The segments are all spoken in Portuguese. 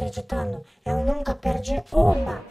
acreditando. Eu nunca perdi uma.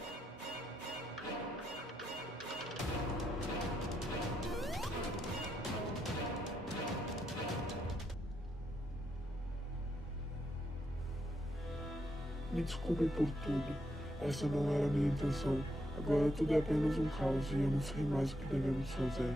Me desculpe por tudo. Essa não era a minha intenção. Agora tudo é apenas um caos e eu não sei mais o que devemos fazer.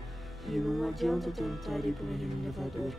E não adianta tentar ir pelo elevador.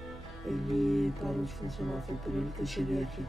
Ele parou de funcionar, foi por ele que eu cheguei aqui.